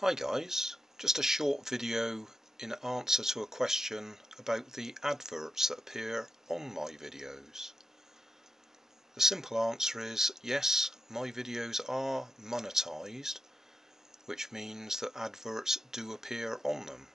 Hi guys, just a short video in answer to a question about the adverts that appear on my videos. The simple answer is yes, my videos are monetized, which means that adverts do appear on them.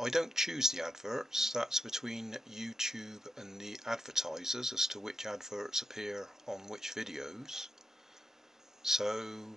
I don't choose the adverts, that's between YouTube and the advertisers as to which adverts appear on which videos. So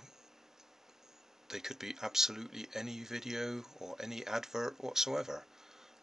they could be absolutely any video or any advert whatsoever.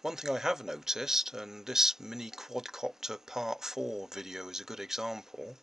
One thing I have noticed, and this mini quadcopter part 4 video is a good example,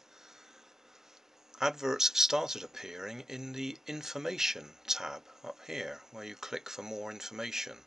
adverts have started appearing in the information tab up here where you click for more information.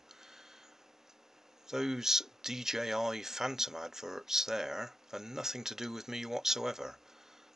Those DJI Phantom adverts there are nothing to do with me whatsoever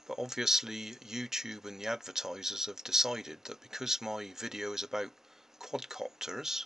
but obviously YouTube and the advertisers have decided that because my video is about quadcopters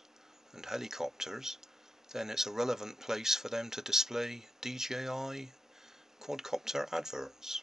and helicopters then it's a relevant place for them to display DJI quadcopter adverts.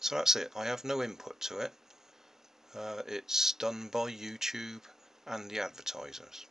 So that's it, I have no input to it. Uh, it's done by YouTube and the advertisers.